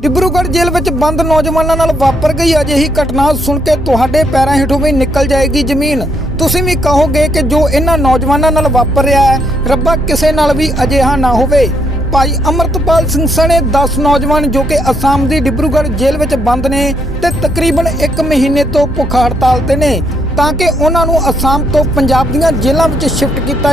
ਡਿਬਰੂਗੜ੍ਹ ਜੇਲ੍ਹ ਵਿੱਚ ਬੰਦ ਨੌਜਵਾਨਾਂ ਨਾਲ ਵਾਪਰ ਗਈ ਅਜਿਹੀ ਘਟਨਾ ਸੁਣ ਕੇ ਤੁਹਾਡੇ ਪੈਰਾਂ ਹੇਠੋਂ ਵੀ ਨਿਕਲ ਜਾਏਗੀ ਜ਼ਮੀਨ। ਤੁਸੀਂ ਵੀ ਕਹੋਗੇ ਕਿ ਜੋ ਇਹਨਾਂ ਨੌਜਵਾਨਾਂ ਨਾਲ ਵਾਪਰ ਰਿਹਾ ਹੈ, ਰੱਬਾ ਕਿਸੇ ਨਾਲ ਵੀ ਅਜਿਹਾ ਨਾ ਹੋਵੇ। ਭਾਈ ਅਮਰਤਪਾਲ ਸਿੰਘ ਸਣੇ 10 ਨੌਜਵਾਨ ਜੋ ਕਿ ਅਸਾਮ ਦੀ ਡਿਬਰੂਗੜ੍ਹ ਜੇਲ੍ਹ ਵਿੱਚ ਬੰਦ ਨੇ ਤੇ ਤਕਰੀਬਨ 1 ਮਹੀਨੇ ਤੋਂ ਭੁੱਖ ਹੜਤਾਲ ਤੇ ਨੇ। ਤਾਂ ਕਿ ਉਹਨਾਂ ਨੂੰ ਅਸਾਮ ਤੋਂ ਪੰਜਾਬ ਦੀਆਂ ਜੇਲ੍ਹਾਂ ਵਿੱਚ ਸ਼ਿਫਟ ਕੀਤਾ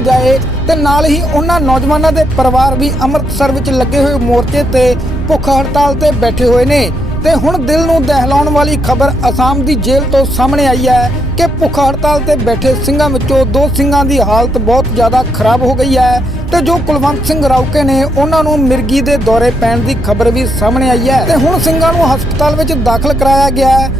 ਜਾਏ ਤੇ ਨਾਲ ਹੀ ਉਹਨਾਂ ਨੌਜਵਾਨਾਂ ਦੇ ਪਰਿਵਾਰ ਵੀ ਅੰਮ੍ਰਿਤਸਰ ਵਿੱਚ ਲੱਗੇ ਹੋਏ ਮੋਰਚੇ ਤੇ ਭੁੱਖ ਹੜਤਾਲ ਤੇ ਬੈਠੇ ਹੋਏ ਨੇ। ਤੇ ਹੁਣ ਦਿਲ ਨੂੰ ਦਹਿਲਾਉਣ ਵਾਲੀ ਖਬਰ ਅਸਾਮ ਦੀ ਜੇਲ੍ਹ ਤੋਂ ਸਾਹਮਣੇ ਆਈ ਹੈ ਕਿ ਭੁੱਖ ਹੜਤਾਲ ਤੇ ਬੈਠੇ ਸਿੰਘਾਂ ਵਿੱਚੋਂ ਦੋ ਸਿੰਘਾਂ ਦੀ ਹਾਲਤ ਬਹੁਤ ਜ਼ਿਆਦਾ ਖਰਾਬ ਹੋ ਗਈ ਹੈ ਤੇ ਜੋ ਕੁਲਵੰਤ ਸਿੰਘ ਰਾਉਕੇ ਨੇ ਉਹਨਾਂ ਨੂੰ ਮਿਰਗੀ ਦੇ ਦੌਰੇ ਪੈਣ ਦੀ ਖਬਰ ਵੀ ਸਾਹਮਣੇ ਆਈ ਹੈ। ਤੇ ਹੁਣ ਸਿੰਘਾਂ ਨੂੰ ਹਸਪਤਾਲ ਵਿੱਚ ਦਾਖਲ ਕਰਾਇਆ ਗਿਆ ਹੈ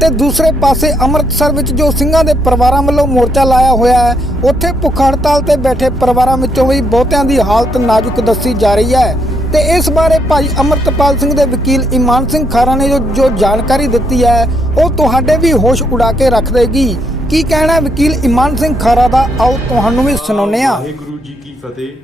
ਤੇ ਦੂਸਰੇ ਪਾਸੇ ਅੰਮ੍ਰਿਤਸਰ ਵਿੱਚ ਜੋ ਸਿੰਘਾਂ ਦੇ ਪਰਿਵਾਰਾਂ ਵੱਲੋਂ ਮੋਰਚਾ ਲਾਇਆ ਹੋਇਆ ਹੈ, ਉੱਥੇ ਭੁੱਖ ਹੜਤਾਲ ਤੇ ਬੈਠੇ ਪਰਿਵਾਰਾਂ ਵਿੱਚੋਂ ਵੀ ਬਹੁਤਿਆਂ ਦੀ ਹਾਲਤ ਨਾਜ਼ੁਕ ਦੱਸੀ ਜਾ ਰਹੀ ਹੈ। ਤੇ ਇਸ ਬਾਰੇ ਭਾਈ ਅਮਰਤਪਾਲ ਸਿੰਘ ਦੇ ਵਕੀਲ ਇਮਾਨ ਸਿੰਘ ਖਾਰਾ ਨੇ ਜੋ ਜਾਣਕਾਰੀ ਦਿੱਤੀ ਹੈ, ਉਹ ਤੁਹਾਡੇ ਵੀ ਹੋਸ਼ ਉਡਾ ਕੇ ਰੱਖ ਦੇਗੀ। ਕੀ ਕਹਿਣਾ ਵਕੀਲ ਇਮਾਨ ਸਿੰਘ ਖਾਰਾ ਦਾ? ਆਓ ਤੁਹਾਨੂੰ ਵੀ ਸੁਣਾਉਂਦੇ ਹਾਂ। ਵਾਹਿਗੁਰੂ ਜੀ ਕੀ ਫਤਿਹ।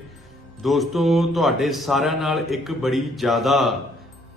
ਦੋਸਤੋ, ਤੁਹਾਡੇ ਸਾਰਿਆਂ ਨਾਲ ਇੱਕ ਬੜੀ ਜ਼ਿਆਦਾ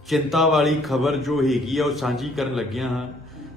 ਚਿੰਤਾ ਵਾਲੀ ਖਬਰ ਜੋ ਹੈਗੀ ਆ, ਉਹ ਸਾਂਝੀ ਕਰਨ ਲੱਗਿਆ ਹਾਂ।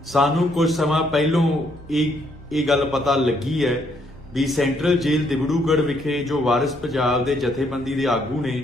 ਸਾਨੂੰ ਕੁਝ ਸਮਾਂ ਪਹਿਲੋਂ ਇਹ ਇਹ ਗੱਲ ਪਤਾ ਲੱਗੀ ਹੈ ਵੀ ਸੈਂਟਰਲ ਜੇਲ੍ਹ ਦਿਬੜੂਗੜ੍ਹ ਵਿਖੇ ਜੋ ਵਾਰਿਸ ਪੰਜਾਬ ਦੇ ਜਥੇਬੰਦੀ ਦੇ ਆਗੂ ਨੇ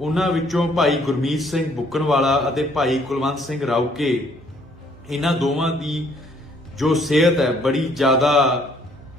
ਉਹਨਾਂ ਵਿੱਚੋਂ ਭਾਈ ਗੁਰਮੀਤ ਸਿੰਘ ਬੁੱਕਣਵਾਲਾ ਅਤੇ ਭਾਈ ਕੁਲਵੰਤ ਸਿੰਘ ਰਾਉਕੇ ਇਹਨਾਂ ਦੋਵਾਂ ਦੀ ਜੋ ਸਿਹਤ ਹੈ, ਬੜੀ ਜ਼ਿਆਦਾ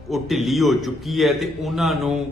ਉਹ ਢਿੱਲੀ ਹੋ ਚੁੱਕੀ ਹੈ ਤੇ ਉਹਨਾਂ ਨੂੰ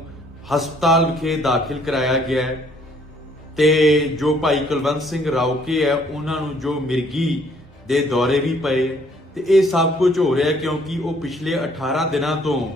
ਹਸਪਤਾਲ ਵਿਖੇ ਦਾਖਲ ਕਰਾਇਆ ਗਿਆ ਹੈ। ਤੇ ਜੋ ਭਾਈ ਕੁਲਵੰਤ ਸਿੰਘ ਰਾਉਕੇ ਹੈ, ਉਹਨਾਂ ਨੂੰ ਜੋ ਮਿਰਗੀ ਦੇ ਦੌਰੇ ਵੀ ਪਏ ਤੇ ਇਹ ਸਭ ਕੁਝ ਹੋ ਰਿਹਾ ਕਿਉਂਕਿ ਉਹ ਪਿਛਲੇ 18 ਦਿਨਾਂ ਤੋਂ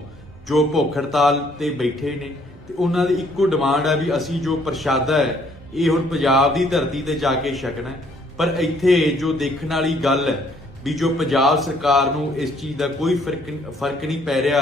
ਜੋ ਭੁੱਖ ਹੜਤਾਲ ਤੇ ਬੈਠੇ ਨੇ। ਤੇ ਉਹਨਾਂ ਦੀ ਇੱਕੋ ਡਿਮਾਂਡ ਹੈ ਵੀ ਅਸੀਂ ਜੋ ਪ੍ਰਸ਼ਾਦਾ ਹੈ ਇਹ ਹੁਣ ਪੰਜਾਬ ਦੀ ਧਰਤੀ ਤੇ ਜਾ ਕੇ ਛਕਣਾ ਪਰ ਇੱਥੇ ਜੋ ਦੇਖਣ ਵਾਲੀ ਗੱਲ ਹੈ ਵੀ ਜੋ ਪੰਜਾਬ ਸਰਕਾਰ ਨੂੰ ਇਸ ਚੀਜ਼ ਦਾ ਕੋਈ ਫ਼ਰਕ ਨਹੀਂ ਪੈ ਰਿਹਾ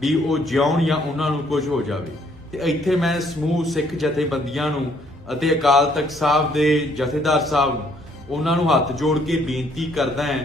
ਵੀ ਉਹ ਜਿਉਣ ਜਾਂ ਉਹਨਾਂ ਨੂੰ ਕੁਝ ਹੋ ਜਾਵੇ। ਤੇ ਇੱਥੇ ਮੈਂ ਸਮੂਹ ਸਿੱਖ ਜਥੇਬੰਦੀਆਂ ਨੂੰ ਅਤੇ ਅਕਾਲ ਤਖਤ ਸਾਹਿਬ ਦੇ ਜਥੇਦਾਰ ਸਾਹਿਬ ਨੂੰ ਉਹਨਾਂ ਨੂੰ ਹੱਥ ਜੋੜ ਕੇ ਬੇਨਤੀ ਕਰਦਾ ਹਾਂ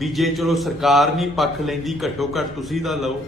ਵੀ ਜੇ ਚਲੋ ਸਰਕਾਰ ਨਹੀਂ ਪੱਖ ਲੈਂਦੀ ਘੱਟੋ ਘੱਟ ਤੁਸੀਂ ਤਾਂ ਲਓ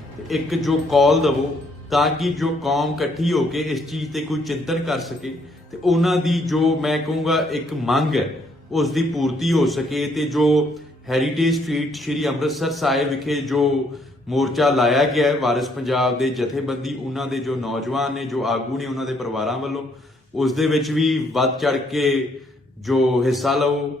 ਇੱਕ ਜੋ ਕਾਲ ਦਵੋ ਤਾਂ ਕਿ ਜੋ ਕੌਮ ਇਕੱਠੀ ਹੋ ਕੇ ਇਸ ਚੀਜ਼ ਤੇ ਕੋਈ ਚਿੰਤਨ ਕਰ ਸਕੇ। ਤੇ ਉਹਨਾਂ ਦੀ ਜੋ ਮੈਂ ਕਹੂੰਗਾ ਇੱਕ ਮੰਗ ਹੈ ਉਸ ਦੀ ਪੂਰਤੀ ਹੋ ਸਕੇ ਤੇ ਜੋ ਹੈਰੀਟੇਜ ਸਟਰੀਟ ਸ਼੍ਰੀ ਅੰਮ੍ਰਿਤਸਰ ਸਾਹਿਬ ਵਿਖੇ ਜੋ ਮੋਰਚਾ ਲਾਇਆ ਗਿਆ ਹੈ, ਵਾਰਿਸ ਪੰਜਾਬ ਦੇ ਜਥੇਬੰਦੀ, ਉਹਨਾਂ ਦੇ ਜੋ ਨੌਜਵਾਨ ਨੇ, ਜੋ ਆਗੂ ਨੇ ਉਹਨਾਂ ਦੇ ਪਰਿਵਾਰਾਂ ਵੱਲੋਂ, ਉਸ ਦੇ ਵਿੱਚ ਵੀ ਵੱਧ ਚੜ ਕੇ ਜੋ ਹਿੱਸਾ ਲਓ,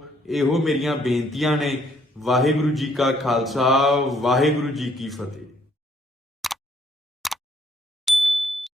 ਇਹੋ ਮੇਰੀਆਂ ਬੇਨਤੀਆਂ ਨੇ। ਵਾਹਿਗੁਰੂ ਜੀ ਕਾ ਖਾਲਸਾ, ਵਾਹਿਗੁਰੂ ਜੀ ਕੀ ਫਤਿਹ।